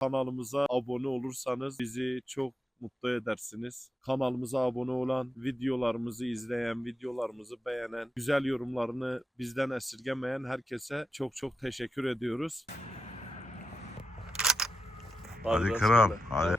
Kanalımıza abone olursanız bizi çok mutlu edersiniz. Kanalımıza abone olan, videolarımızı izleyen, videolarımızı beğenen, güzel yorumlarını bizden esirgemeyen herkese çok çok teşekkür ediyoruz. Hadi kral. Hadi.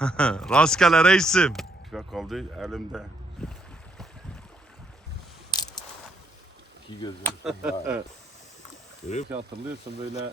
Rastgele reisim. Tüfek kaldı elimde. İki gözüm. Görüyor musun? Hatırlıyorsun böyle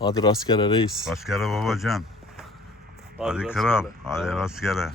Hadi rastgele reis. Rastgele babacan. Hadi kral. Hadi rastgele.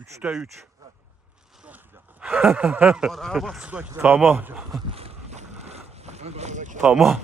Üçte üç. Tamam. Tamam.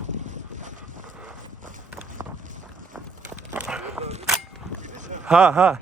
Ha ha.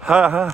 Ha ha.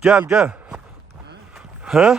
Gel gel. He?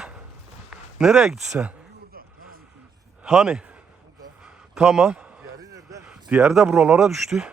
Nereye gitsen? Hani? Tamam. Diğeri nerede? Diğeri de buralara düştü.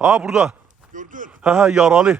Aa burada. Gördün. Ha ha yaralı.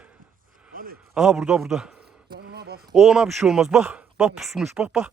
Hani? Aha burada burada. Sen ona bak. O ona bir şey olmaz. Bak. Bak pusmuş. Bak bak.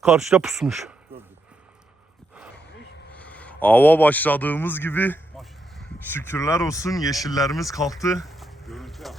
Karşıda pusmuş. Ava başladığımız gibi şükürler olsun yeşillerimiz kalktı.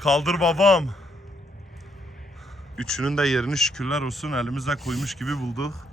Kaldır babam. Üçünün de yerini şükürler olsun elimizle koymuş gibi bulduk.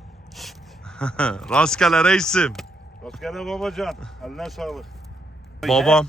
Rastgele reisim. Rastgele babacan. Eline sağlık. Babam.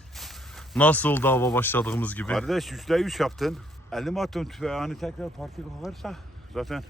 Nasıl oldu hava başladığımız gibi? Kardeş üçte üç yaptın. Elime attım tüfeği. Hani tekrar parti kalkarsa zaten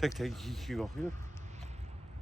tek tek iki kişi kalkıyor.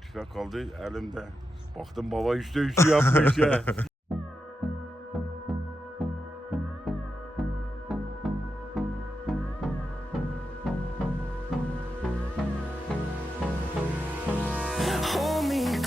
Tüfek kaldı elimde. Baktım baba üçte üçü yapmış ya.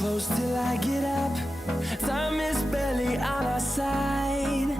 close till I get up. Time is barely on our side.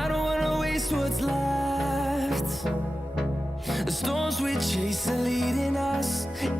I don't wanna waste what's left. The storms we chase are leading us,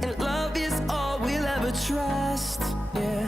and love is all we'll ever trust. Yeah,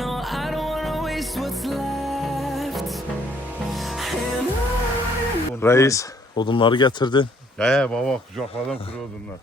no, I don't wanna waste what's left. And on Reis odunları getirdin. He baba kucakladım kuru odunlar.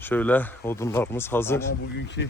Şöyle odunlarımız hazır. Ama bugünkü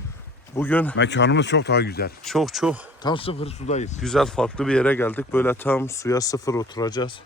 Bugün mekanımız çok daha güzel. çok çok Tam sıfır sudayız. güzel farklı bir yere geldik. Böyle tam suya sıfır oturacağız.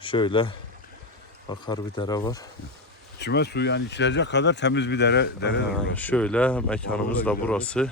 Şöyle akar bir dere var. İçime su yani içilecek kadar temiz bir dere, dere Ha, burası. şöyle mekanımız da burası.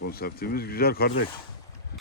Konseptimiz güzel kardeş.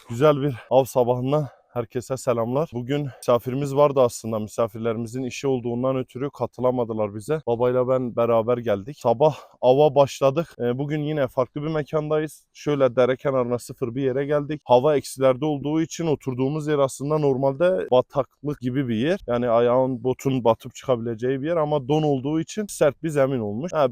Güzel bir av sabahından herkese selamlar. Bugün misafirimiz vardı aslında. Misafirlerimizin işi olduğundan ötürü katılamadılar bize. Babayla ben beraber geldik. Sabah ava başladık. Ee, Bugün yine farklı bir mekandayız. Şöyle dere kenarına sıfır bir yere geldik. Hava eksilerde olduğu için oturduğumuz yer aslında normalde bataklık gibi bir yer. Yani ayağın botun batıp çıkabileceği bir yer ama don olduğu için sert bir zemin olmuş. Ha,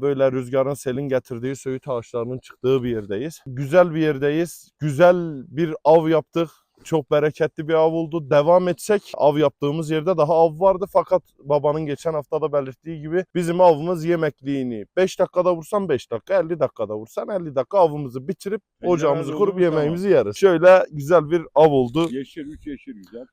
böyle rüzgarın selin getirdiği söğüt ağaçlarının çıktığı bir yerdeyiz. Güzel bir yerdeyiz. Güzel bir av yaptık. Çok bereketli bir av oldu. Devam etsek av yaptığımız yerde daha av vardı fakat babanın geçen haftada belirttiği gibi bizim avımız yemekliğini 5 dakikada vursan 5 dakika 50 dakikada vursan 50 dakika avımızı bitirip Bence ocağımızı kurup yemeğimizi yeriz. Şöyle güzel bir av oldu. Yeşil, üç yeşil güzel.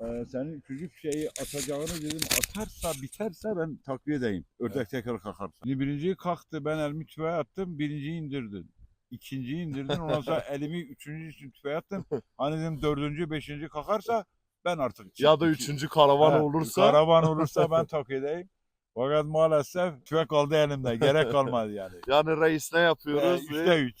Ee, senin küçük şeyi atacağını dedim atarsa biterse ben takviye edeyim. Ördek tekrar kalkarsa. Şimdi birinciyi kalktı ben elimi tüfeğe attım birinciyi indirdin. İkinciyi indirdin ondan sonra elimi üçüncü için tüfeğe attım. Hani dedim dördüncü beşinci kalkarsa ben artık Ya da üçüncü karavan Ha, olursa Karavan olursa ben takviye edeyim. Fakat maalesef tüfek kaldı elimde. Gerek kalmadı yani. yani reis ne yapıyoruz? Ee, Üçte üç.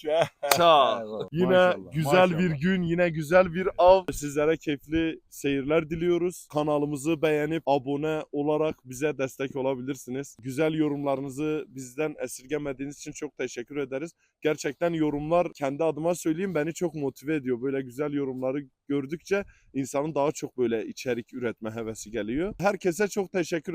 Çak. Yine Maşallah, güzel maşallah. bir gün, yine güzel bir av. Sizlere keyifli seyirler diliyoruz. Kanalımızı beğenip abone olarak bize destek olabilirsiniz. Güzel yorumlarınızı bizden esirgemediğiniz için çok teşekkür ederiz. Gerçekten yorumlar kendi adıma söyleyeyim beni çok motive ediyor. Böyle güzel yorumları gördükçe insanın daha çok böyle içerik üretme hevesi geliyor. Herkese çok teşekkür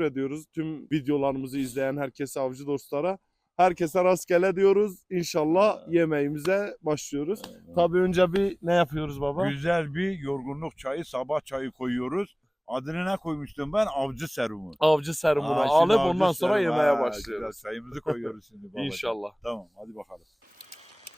ediyoruz. Tüm videolarımızı izleyen herkese avcı dostlara. Herkese rastgele diyoruz. İnşallah yemeğimize başlıyoruz. Tabii önce bir ne yapıyoruz baba? Güzel bir yorgunluk çayı, sabah çayı koyuyoruz. Adını ne koymuştum ben? Avcı serumu. Avcı serumunu Aa, şimdi alıp avcı ondan sonra serumu. yemeğe Ha, başlıyoruz. güzel. Çayımızı koyuyoruz şimdi. babacığım. İnşallah. Tamam hadi bakalım.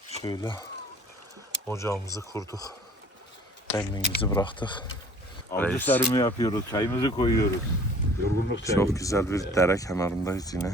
Şöyle ocağımızı kurduk. Ekmeğimizi bıraktık. Avcı Reis. yapıyoruz. Çayımızı koyuyoruz. Yorgunluk çayı. Çok güzel bir dere kenarındayız yine.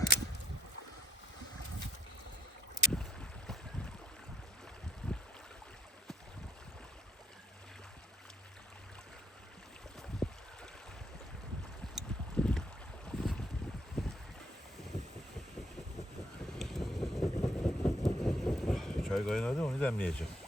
Çay kaynadı onu demleyeceğim.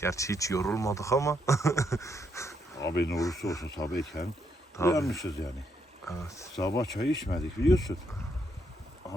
Gerçi hiç yorulmadık ama. Abi ne olursa olsun sabahken Tabii. uyanmışız yani. Evet. Sabah çay içmedik biliyorsun.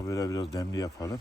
Böyle biraz demli yapalım.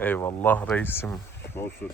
Eyvallah reisim. Olsun.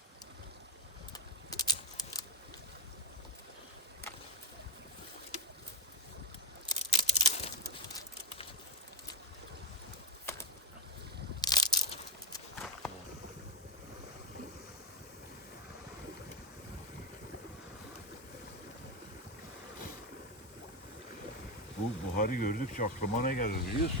Bu buharı gördükçe aklıma ne gelir biliyorsun?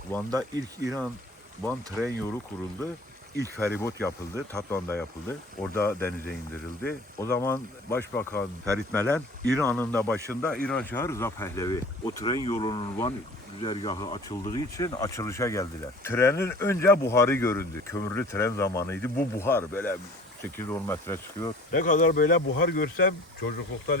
Van'da ilk İran Van tren yolu kuruldu. İlk feribot yapıldı, Tatvan'da yapıldı. Orada denize indirildi. O zaman Başbakan Ferit Melen, İran'ın da başında İran Şahı Rıza Pehlevi. O tren yolunun Van güzergahı açıldığı için açılışa geldiler. Trenin önce buharı göründü. Kömürlü tren zamanıydı. Bu buhar böyle 8-10 metre çıkıyor. Ne kadar böyle buhar görsem çocukluktan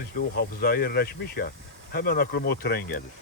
işte o hafızaya yerleşmiş ya. Hemen aklıma o tren gelir.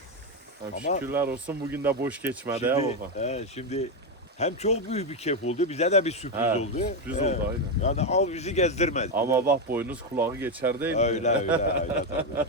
Ama- Şükürler olsun bugün de boş geçmedi ya Şimdi, baba. he, şimdi hem çok büyük bir keyif oldu, bize de bir sürpriz He, oldu. Sürpriz He, oldu aynen. Yani av bizi gezdirmedi. Ama bak boynuz kulağı geçer değil mi? Öyle öyle öyle tabii.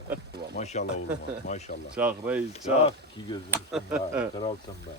maşallah oğlum maşallah. Çak reis Çak çak. ki gözünüzün be, kralsın be.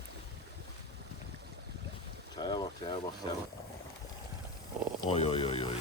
Çaya bak, çaya bak, çaya bak. Oy oy oy oy oy.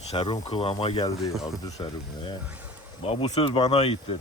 Serum kıvama geldi, avcı serum ya. Bak bu söz bana aittir.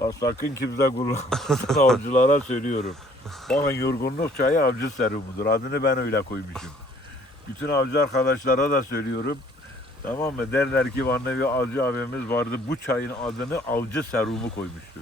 Bak sakın kimse kullanmasın avcılara söylüyorum. Bakın yorgunluk çayı avcı serumudur. Adını ben öyle koymuşum. Bütün avcı arkadaşlara da söylüyorum. Tamam mı? Derler ki Van'da bir avcı abimiz vardı. Bu çayın adını avcı serumu koymuştu.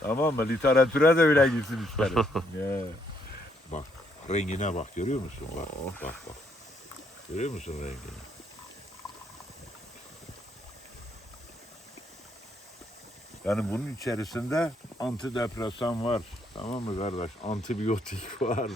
Tamam mı? Literatüre de öyle gitsin isterim. Bak rengine bak görüyor musun? Bak bak bak. Görüyor musun rengini? Yani bunun içerisinde antidepresan var. Tamam mı kardeş? Antibiyotik var.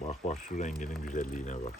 bak bak şu renginin güzelliğine bak.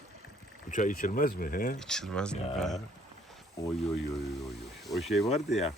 Bu çay içilmez mi he? İçilmez mi Ya. Oy oy oy oy oy. O şey vardı ya.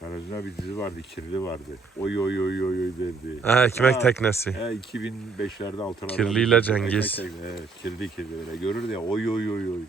Televizyonda bir dizi vardı, kirli vardı. Oy oy oy oy oy derdi. Ha, ekmek Ha. teknesi. He 2005'lerde altılarda. Kirliyle Cengiz. Evet, kirli kirli öyle görürdü ya. Oy oy oy oy.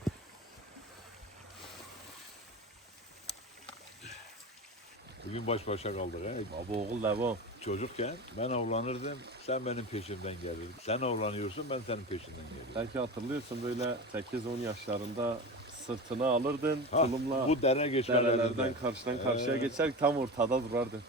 Bugün baş başa kaldık he. Baba oğul devam. Çocukken ben avlanırdım, sen benim peşimden gelirdin. Sen avlanıyorsun, ben senin peşinden geliyorum. Belki hatırlıyorsun böyle 8-10 yaşlarında sırtına alırdın. Ha, tulumla bu dere geçmelerinde. derelerden karşıdan karşıya Ee. geçer tam ortada durardın.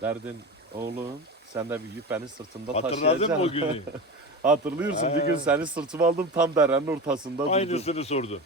Derdin oğlum sen de büyüyüp beni sırtında Hatırladın mı o günü? Hatırlıyorsun bir gün Ee. seni sırtıma aldım tam derenin ortasında durdum. Aynısını sordu.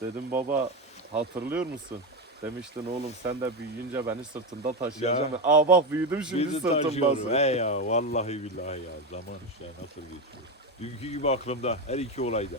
Dedim baba hatırlıyor musun? Demiştin oğlum sen de büyüyünce beni sırtında taşıyacaksın. Ya. Aa bak büyüdüm şimdi Bizi sırtımdasın. He ya vallahi billahi ya. Zaman işte nasıl geçiyor. Dünkü gibi aklımda her iki olayda.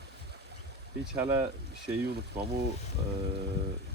Hiç hele şeyi unutmam o e,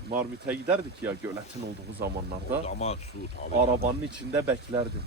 Marmit'e giderdik ya göletin olduğu O zamanlarda. zaman su tabii. Arabanın içinde beklerdim.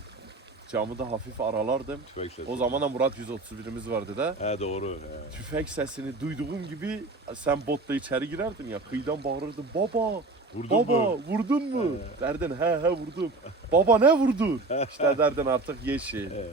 Camı da hafif aralardım. Tüfek sesi. O zaman da Murat 131'imiz vardı da. He doğru. He. Tüfek sesini duyduğum gibi sen botla içeri girerdin ya. Kıyıdan bağırırdın baba Vurdun baba mu? vurdun mu? He. Derdin he he vurdum. baba ne vurdun? işte derdin artık yeşil, He,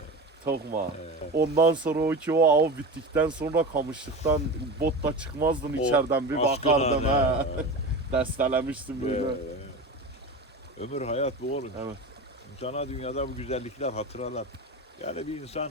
tokma. he. Ondan sonra o ki o av bittikten sonra kamışlıktan botla çıkmazdın O içeriden bir bakardın ha. Destelemiştin böyle. He. Ömür hayat bu oğlum. Evet. İnsana dünyada bu güzellikler hatıralar. Yani bir insan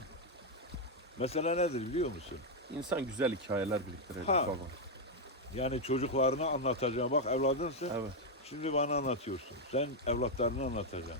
mesela nedir biliyor musun? İnsan güzel hikayeler biriktirecek baba. Yani çocuklarına anlatacağım. Bak evladınsın. Evet. Şimdi bana anlatıyorsun. Sen evlatlarına anlatacaksın.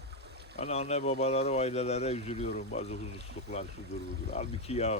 Hani anne babaları ve ailelere üzülüyorum. Bazı huzursuzluklar şudur budur. Halbuki ya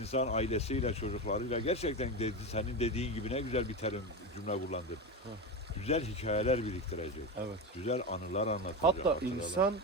insan ailesiyle çocuklarıyla gerçekten dedi, senin dediğin gibi ne güzel bir terim cümle kullandın. Ha. Güzel hikayeler biriktirecek. Evet. Güzel anılar anlatacak. Hatta hatıralar. insan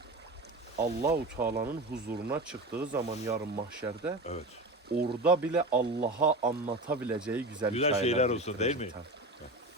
Allahu Teala'nın huzuruna çıktığı zaman yarın mahşerde Evet. Orada bile Allah'a anlatabileceği güzel, Güzel hikayeler şeyler olsun, değil mi?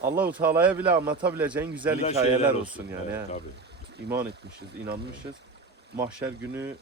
Allahu Teala'ya bile anlatabileceğin güzel, hikayeler olsun, yani. Evet, tabii. İman etmişiz, inanmışız. Mahşer günü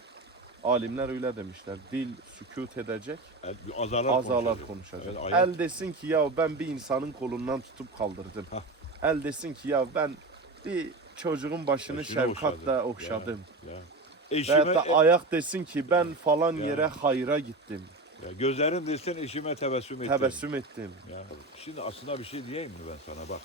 alimler öyle demişler. Dil sükut edecek, El- Azalar, azalar konuşacak. Evet, ayak- El desin ki ya ben bir insanın kolundan tutup kaldırdım. Hah. El desin ki ya ben bir çocuğun başını Başını şefkatle okşadım. Ya. Veyahut Eşime, da ayak desin ki ben falan Ya. yere hayra gittim. Ya gözlerim desin eşime tebessüm ettim. Tebessüm ettim. Ya. Şimdi aslında bir şey diyeyim mi ben sana bak.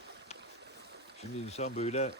Şimdi insan böyle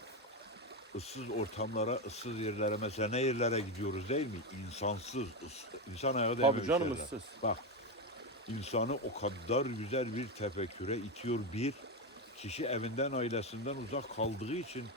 ıssız ortamlara, ıssız yerlere mesela ne yerlere gidiyoruz değil mi? İnsansız, ıs- insan ayağı Tabii değmemiş canım yerler. ıssız. Bak insanı o kadar güzel bir tefekküre itiyor bir. Kişi evinden ailesinden uzak kaldığı için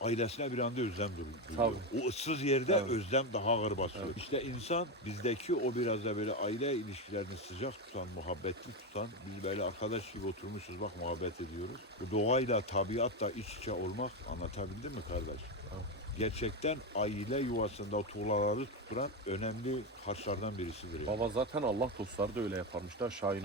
ailesine bir anda özlem du- duyuyor. O ıssız yerde Evet. özlem daha ağır basıyor. Evet. İşte insan bizdeki o biraz da böyle aile ilişkilerini sıcak tutan, muhabbetli tutan, biz böyle arkadaş gibi oturmuşuz bak muhabbet ediyoruz. Bu doğayla, tabiatla iç içe olmak anlatabildim mi kardeş? Evet. Gerçekten aile yuvasında tuğlaları tuturan önemli harçlardan birisidir. yani. Baba zaten Allah dostları da öyle yaparmışlar. Şahin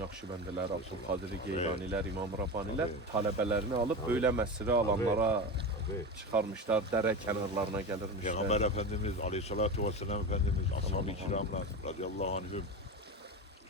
Akşibendiler, Abdülkadir Geylaniler, İmam Rabbaniler Tabii. talebelerini alıp böyle mesire alanlara Çıkarmışlar. Dere kenarlarına gelirmişler. Peygamber Efendimiz Aleyhisselatü Vesselam Efendimiz Ashab-ı kiramla radıyallahu anhüm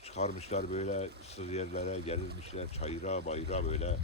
çıkarmışlar böyle ıssız yerlere gelirmişler çayıra bayıra böyle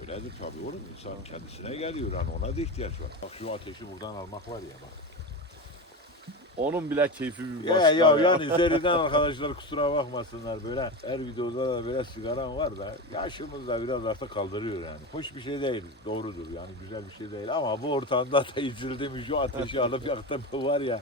öyledir tabii oğlum insan kendisine geliyor hani ona da ihtiyaç var. Bak şu ateşi buradan almak var ya bak. Onun bile keyfi bir Ya, başka. ya yani seriden arkadaşlar kusura bakmasınlar böyle her videoda da böyle sigaram var da yaşımız da biraz artık kaldırıyor yani. Hoş bir şey değil doğrudur yani güzel bir şey değil ama bu ortamda da içildim şu ateşi alıp yaktım var ya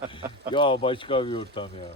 ya başka bir ortam ya.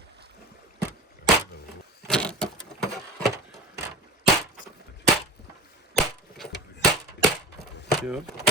Yok.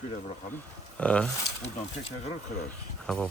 Şöyle bırakalım. He. Buradan tekrar kırar kırarız. Ha baba.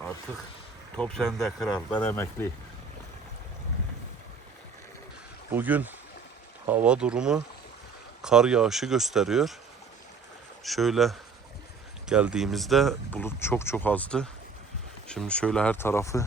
Artık top sende kral. Ben emekli. Bugün hava durumu kar yağışı gösteriyor. Şöyle geldiğimizde bulut çok çok azdı. Şimdi şöyle her tarafı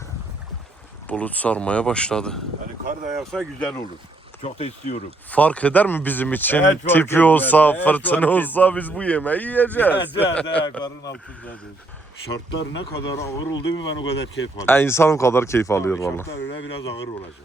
bulut sarmaya başladı. Hani kar da yağsa güzel olur. Çok da istiyorum. Fark eder mi bizim için? Evet, fark Tipi etmez. olsa, Evet, fırtına fark olsa biz bu yemeği yiyeceğiz. karın altındadır. Şartlar ne kadar ağır oldu mu ben o kadar keyif alıyorum. E, insan o kadar keyif alıyor valla. Şartlar öyle biraz ağır olacak.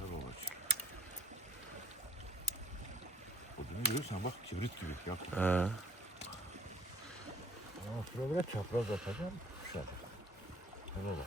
Ağır olacak. Odunu görüyorsan bak kibrit gibi. Yak. He. Ama şuraya böyle çapraz atacağım. Şöyle. Şöyle bak.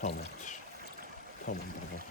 Tamamdır. Tamamdır baba.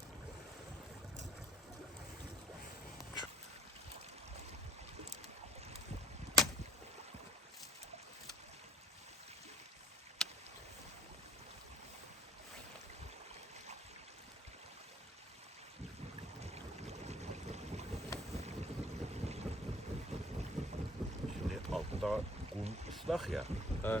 Islak ya. He.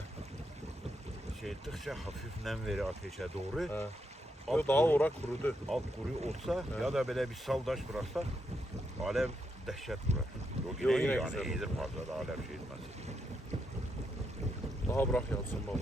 Şey ettikçe hafif nem veriyor ateşe doğru. He. Alt daha kuru- ora kurudu. Alt kuru olsa ya da böyle bir saldaş bıraksak alem dehşet vurar. Yok yine, iyi yine yani güzel. iyidir fazla da alem şey etmez. Daha bırak yansın baba.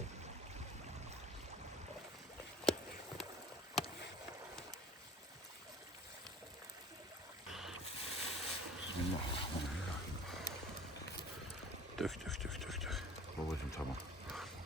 Dök dök dök dök dök. Babacım tamam.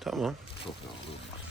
Tamam. Çok yağlı olmaz.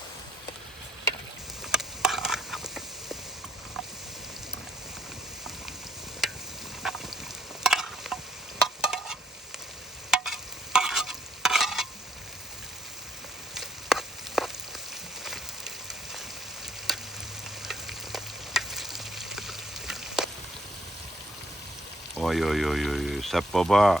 Oy oy oy oy. Sep baba.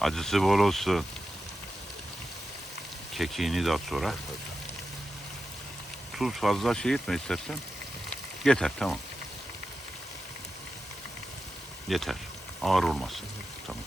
Acısı bol olsun. Kekiğini de at sonra. Tuz fazla şey etme istersen. Yeter tamam. Yeter. Ağır olmasın. Tamam.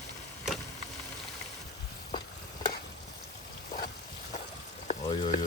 Oy oy oy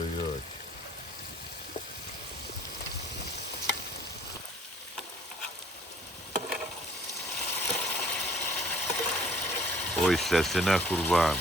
oy. Sesine kurban.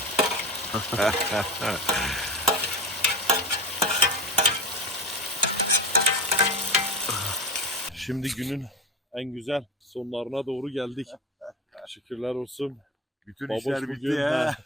Şimdi günün en güzel sonlarına doğru geldik. Şükürler olsun. Bütün Baboş işler bitti bugün, ya.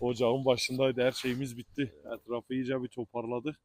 ocağın başındaydı. Her şeyimiz bitti. Etrafı iyice bir toparladık.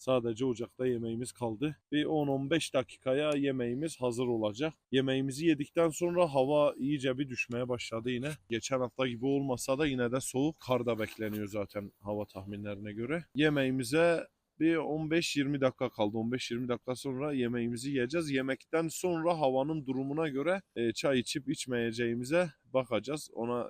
Sadece ocakta yemeğimiz kaldı. Bir 10-15 dakikaya yemeğimiz hazır olacak. Yemeğimizi yedikten sonra hava iyice bir düşmeye başladı yine. Geçen hafta gibi olmasa da yine de soğuk. Kar da bekleniyor zaten hava tahminlerine göre. Yemeğimize bir 15-20 dakika kaldı. 15-20 dakika sonra yemeğimizi yiyeceğiz. Yemekten sonra havanın durumuna göre e, çay içip içmeyeceğimize bakacağız. Ona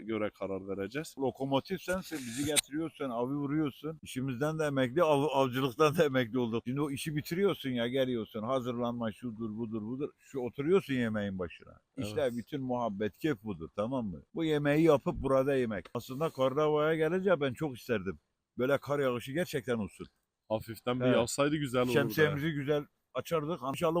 göre karar vereceğiz. Lokomotif sensin, bizi getiriyorsun, avı vuruyorsun. İşimizden de emekli, av, avcılıktan da emekli olduk. Şimdi o işi bitiriyorsun ya, geliyorsun, hazırlanma şudur budur budur. Şu oturuyorsun yemeğin başına. İşte Evet. bütün muhabbet, keyif budur tamam mı? Bu yemeği yapıp burada yemek. Aslında Karnava'ya gelince ben çok isterdim. Böyle kar yağışı gerçekten olsun. Hafiften bir Evet. yağsaydı güzel olurdu. Şemsiyemizi güzel açardık. İnşallah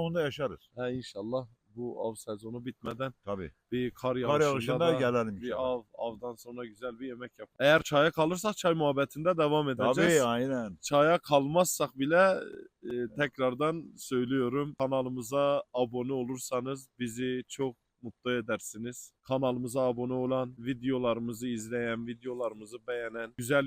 onu da yaşarız. He inşallah bu av sezonu bitmeden Tabii. bir kar Kar yağışında, yağışında da gelelim bir inşallah. av avdan sonra güzel bir yemek yap. Eğer çaya kalırsak çay muhabbetinde devam edeceğiz. Tabii aynen. Çaya kalmazsak bile e, tekrardan söylüyorum kanalımıza abone olursanız bizi çok mutlu edersiniz. Kanalımıza abone olan, videolarımızı izleyen, videolarımızı beğenen, güzel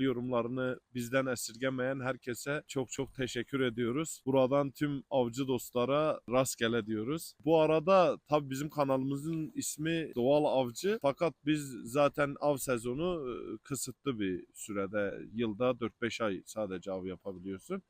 yorumlarını bizden esirgemeyen herkese çok çok teşekkür ediyoruz. Buradan tüm avcı dostlara rastgele diyoruz. Bu arada tabii bizim kanalımızın ismi Doğal Avcı fakat biz zaten av sezonu e, kısıtlı bir sürede yılda 4-5 ay sadece av yapabiliyorsun.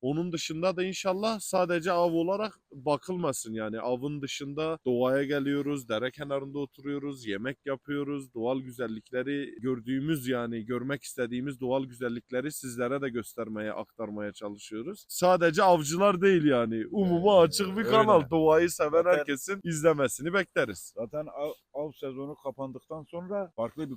Onun dışında da inşallah sadece av olarak bakılmasın yani avın dışında doğaya geliyoruz, dere kenarında oturuyoruz, yemek yapıyoruz, doğal güzellikleri gördüğümüz yani görmek istediğimiz doğal güzellikleri sizlere de göstermeye, aktarmaya çalışıyoruz. Sadece avcılar değil yani. Umuma Ee, açık bir öyle. kanal. Doğayı seven Zaten- herkesin izlemesini bekleriz. Zaten av, av sezonu kapandıktan sonra farklı bir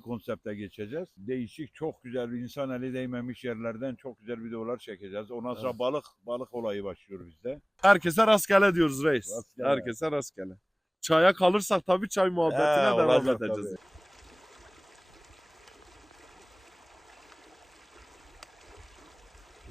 konsepte geçeceğiz. Değişik, çok güzel, insan eli değmemiş yerlerden çok güzel videolar çekeceğiz. Ondan sonra Evet. balık balık olayı başlıyor bizde. Herkese rastgele diyoruz reis. Rastgele. Herkese rastgele. Çaya kalırsak tabii çay muhabbetine He, devam olacak edeceğiz. tabii.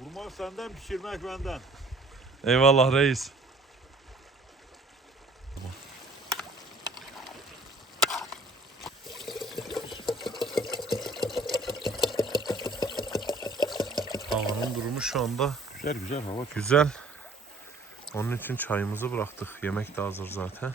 Vurmak senden, pişirmek benden. Eyvallah reis. Havanın durumu şu anda Güzel güzel hava. güzel. Onun için çayımızı bıraktık. Yemek de hazır zaten.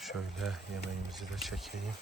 Şöyle yemeğimizi de çekeyim.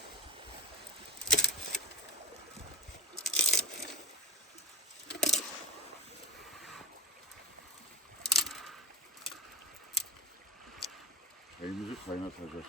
Çayımızı kaynatacağız.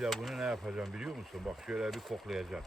Ya bunu ne yapacağım biliyor musun? Bak şöyle bir koklayacağım.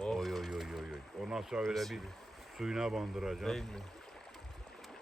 Oy oy oy oy oy. Ondan sonra öyle bir suyuna bandıracağım. Değil mi?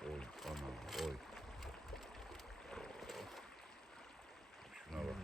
Oy anam oy. Şuna bak.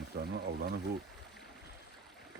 İnsanın avlanı bu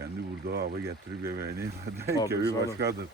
kendi vurduğu hava getirip yemeğini yemeden köyü başkadır.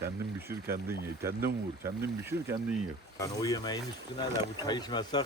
Kendin pişir kendin ye. Kendin vur. Kendin pişir kendin ye. Yani o yemeğin üstüne de bu çay içmezsek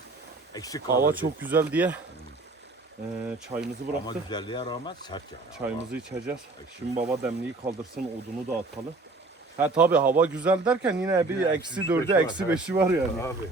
eksik Hava çok güzel diye eee, çayımızı Ama bıraktık. güzelliğe rağmen sert yani. Çayımızı içeceğiz. Şimdi baba demliği kaldırsın odunu da atalım. Ha tabi hava güzel derken yine bir Yine eksi dördü eksi beşi var yani. Abi.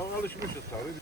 Ama alışmışız tabii.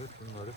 Evet bunları.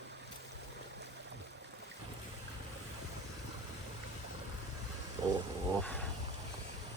Oh, oh.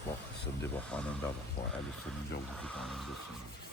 Bak ısındı bak anında bak. bak el ısınınca vücut anında ısındı.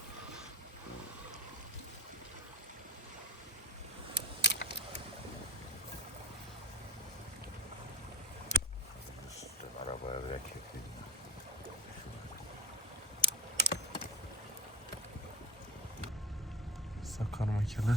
Sakar makeler.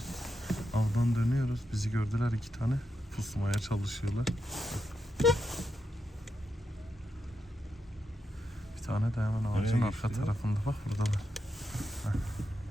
Avdan dönüyoruz. Bizi gördüler iki tane. Pusmaya çalışıyorlar. Bir tane de hemen ağacın arka tarafında bak buradalar.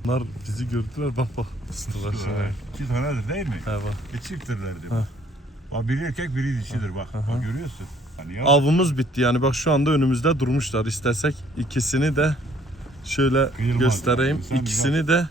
Bunlar bizi gördüler bak bak. Pustular şuraya. İki tanedir değil mi? He bak. Çifttirlerdi. Ha. Bak biri erkek biri dişidir bak. Aha. Bak görüyorsun. Hani. Avımız bitti yani bak şu anda önümüzde durmuşlar. İstesek ikisini de Şöyle Kıyılmaz göstereyim. İkisini de.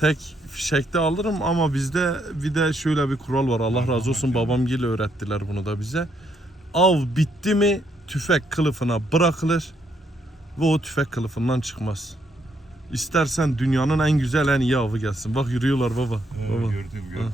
Tek fişekte alırım ama bizde bir de şöyle bir kural var. Allah razı olsun babam gibi öğrettiler bunu da bize. Av bitti mi tüfek kılıfına bırakılır ve o tüfek kılıfından çıkmaz. İstersen dünyanın en güzel en iyi avı gelsin. Bak yürüyorlar baba. Evet, baba. gördüm gördüm.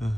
gördüm.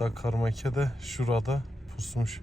Da karmake de şurada pusmuş.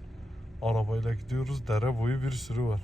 Arabayla gidiyoruz. Dere boyu bir sürü var.